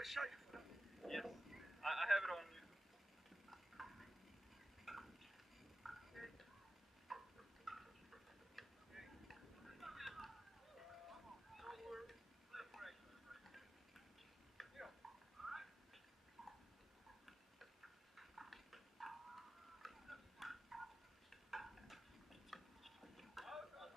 get show you for that. Yes. I, I have it on